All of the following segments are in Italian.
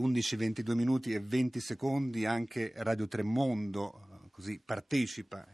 11-22 minuti e 20 secondi anche Radio Tremondo eh, così partecipa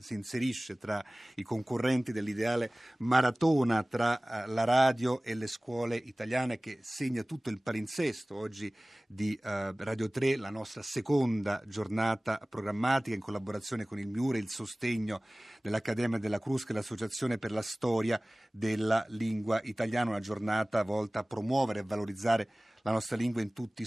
si inserisce tra i concorrenti dell'ideale maratona tra eh, la radio e le scuole italiane che segna tutto il palinsesto oggi di Radio 3, la nostra seconda giornata programmatica in collaborazione con il Miure, il sostegno dell'Accademia della Crusca e l'Associazione per la Storia della Lingua Italiana, una giornata volta a promuovere e valorizzare la nostra lingua in tutti i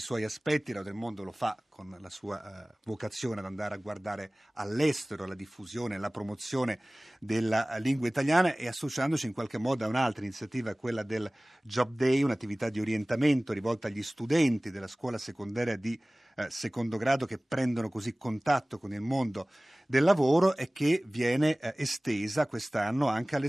suoi aspetti. Radio del Mondo lo fa con la sua uh, vocazione ad andare a guardare all'estero la diffusione, la promozione della lingua italiana e associandoci in qualche modo a un'altra iniziativa, quella del Job Day, un'attività di orientamento rivolta agli studenti della scuola secondaria di eh, secondo grado che prendono così contatto con il mondo del lavoro e che viene eh, estesa quest'anno anche alle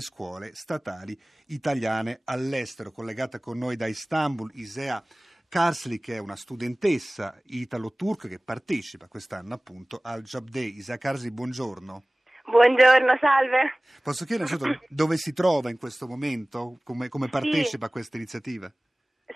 scuole statali italiane all'estero. Collegata con noi da Istanbul, Isea Karsli, che è una studentessa italo-turca che partecipa quest'anno appunto al Job Day. Isa Karsli, buongiorno. Buongiorno, salve. Posso chiedere dove si trova in questo momento? Come, come partecipa sì. a questa iniziativa?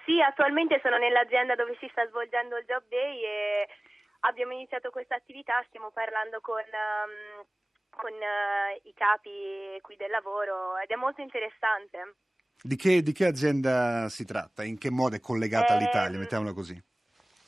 Sì, attualmente sono nell'azienda dove si sta svolgendo il Job Day e abbiamo iniziato questa attività, stiamo parlando con, um, con uh, i capi qui del lavoro ed è molto interessante. Di che, di che, azienda si tratta? In che modo è collegata eh, all'Italia? Mettiamola così.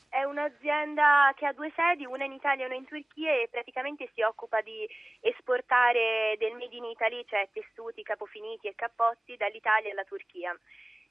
È un'azienda che ha due sedi, una in Italia e una in Turchia e praticamente si occupa di esportare del made in Italy, cioè tessuti, capofiniti e cappotti dall'Italia alla Turchia.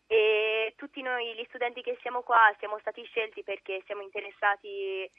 E tutti noi gli studenti che siamo qua siamo stati scelti perché siamo interessati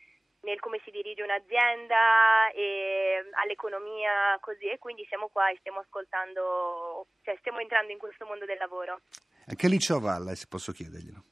nel come si dirige un'azienda e all'economia così e quindi siamo qua e stiamo ascoltando, cioè stiamo entrando in questo mondo del lavoro. A che liceo va lei, se posso chiederglielo?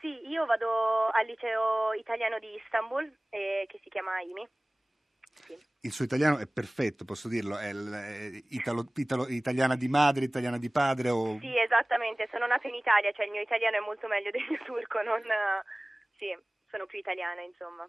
Sì, io vado al liceo italiano di Istanbul eh, che si chiama AIMI. Sì. Il suo italiano è perfetto, posso dirlo, è, è italo, italo, italiana di madre, italiana di padre? O... Sì, esattamente, sono nata in Italia, cioè il mio italiano è molto meglio del mio turco, non... Sì sono più italiana, insomma.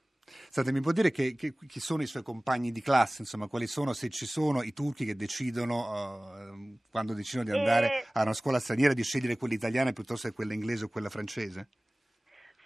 State, mi può dire che, che, chi sono i suoi compagni di classe, insomma, quali sono, se ci sono, i turchi che decidono, uh, quando decidono di andare e... a una scuola straniera, di scegliere quella italiana piuttosto che quella inglese o quella francese?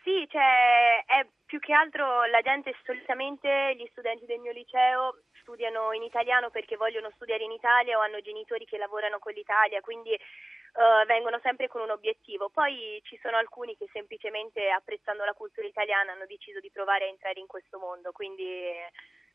Sì, cioè, è più che altro la gente, solitamente gli studenti del mio liceo studiano in italiano perché vogliono studiare in Italia o hanno genitori che lavorano con l'Italia, quindi uh, vengono sempre con un obiettivo. Poi ci sono alcuni che semplicemente apprezzando la cultura italiana hanno deciso di provare a entrare in questo mondo, quindi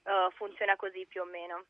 uh, funziona così più o meno.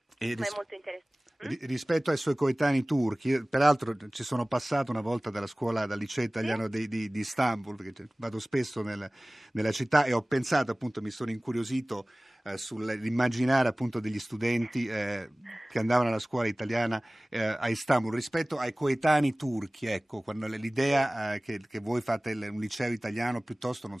E ris- è molto interessante. Rispetto ai suoi coetanei turchi, peraltro ci sono passato una volta dalla scuola, dal liceo italiano di, di, di, Istanbul, perché vado spesso nel, nella città e ho pensato, appunto, mi sono incuriosito eh, sull'immaginare appunto degli studenti eh, che andavano alla scuola italiana eh, a Istanbul. Rispetto ai coetanei turchi, ecco, quando l'idea eh, che, che, voi fate un liceo italiano piuttosto non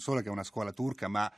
solo che una scuola turca, ma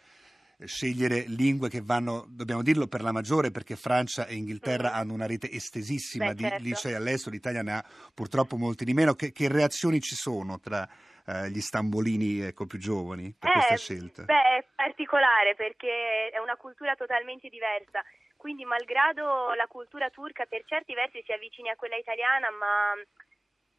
scegliere lingue che vanno, dobbiamo dirlo per la maggiore, perché Francia e Inghilterra hanno una rete estesissima Beh, di certo. licei all'estero, l'Italia ne ha purtroppo molti di meno. Che, che reazioni ci sono tra eh, gli stambolini ecco, più giovani per eh, questa scelta? Beh, è particolare perché è una cultura totalmente diversa. Quindi, malgrado la cultura turca per certi versi si avvicini a quella italiana, ma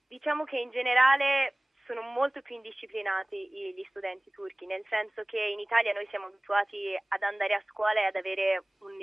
diciamo che in generale sono molto più indisciplinati gli studenti turchi, nel senso che in Italia noi siamo abituati ad andare a scuola e ad avere un,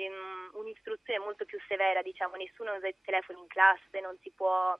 un'istruzione molto più severa, diciamo, nessuno usa il telefono in classe, non si può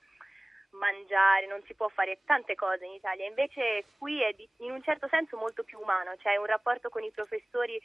mangiare, non si può fare tante cose in Italia, invece qui è in un certo senso molto più umano, cioè un rapporto con i professori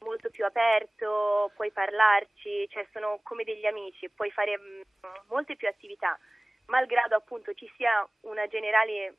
molto più aperto, puoi parlarci, cioè sono come degli amici, puoi fare molte più attività, malgrado appunto ci sia una generale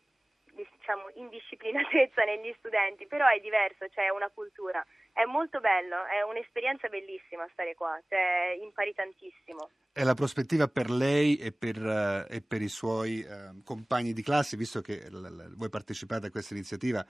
diciamo, indisciplinatezza negli studenti, però è diverso, c'è cioè una cultura. È molto bello, è un'esperienza bellissima stare qua, cioè, impari tantissimo. È la prospettiva per lei e per, uh, e per i suoi uh, compagni di classe, visto che l- l- voi partecipate a questa iniziativa,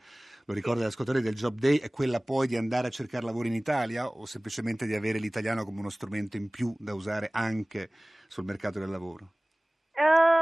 lo ricordo agli ascoltatori del Job Day, è quella poi di andare a cercare lavoro in Italia o semplicemente di avere l'italiano come uno strumento in più da usare anche sul mercato del lavoro? Uh,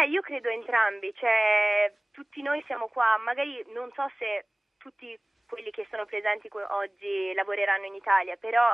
beh, io credo entrambi, cioè tutti noi siamo qua, magari non so se tutti quelli che sono presenti oggi lavoreranno in Italia, però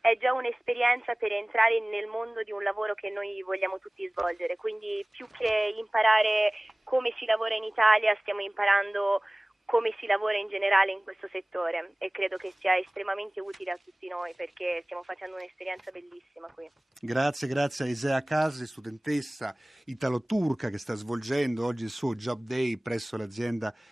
è già un'esperienza per entrare nel mondo di un lavoro che noi vogliamo tutti svolgere, quindi più che imparare come si lavora in Italia stiamo imparando come si lavora in generale in questo settore e credo che sia estremamente utile a tutti noi perché stiamo facendo un'esperienza bellissima qui. Grazie, grazie a Isea Casi, studentessa italo-turca che sta svolgendo oggi il suo job day presso l'azienda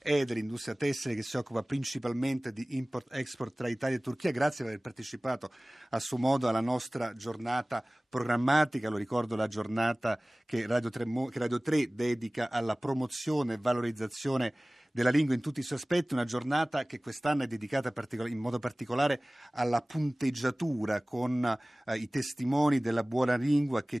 Eder, industria tessile che si occupa principalmente di import-export tra Italia e Turchia. Grazie per aver partecipato a suo modo alla nostra giornata programmatica. Lo ricordo la giornata che Radio 3, che Radio 3 dedica alla promozione e valorizzazione della lingua in tutti i suoi aspetti, una giornata che quest'anno è dedicata in modo particolare alla punteggiatura con eh, i testimoni della buona lingua che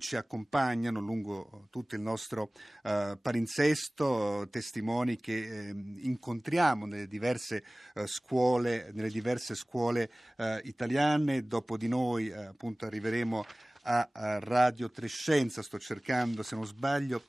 ci accompagnano lungo tutto il nostro eh, palinsesto, testimoni che eh, incontriamo nelle diverse eh, scuole, nelle diverse scuole eh, italiane. Dopo di noi eh, appunto arriveremo a, a Radio Trescenza, sto cercando se non sbaglio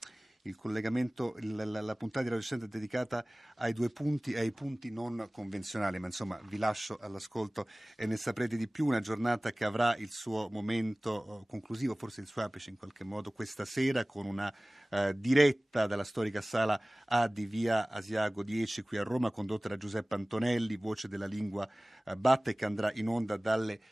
il collegamento, la, la, la puntata di Radio Center è dedicata ai due punti ai punti non convenzionali, ma insomma vi lascio all'ascolto e ne saprete di più. Una giornata che avrà il suo momento uh, conclusivo, forse il suo apice in qualche modo questa sera, con una uh, diretta dalla storica sala A di via Asiago 10 qui a Roma, condotta da Giuseppe Antonelli, voce della lingua uh, batte, che andrà in onda dalle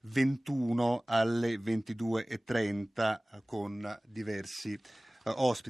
21 alle 22.30 con diversi ospiti.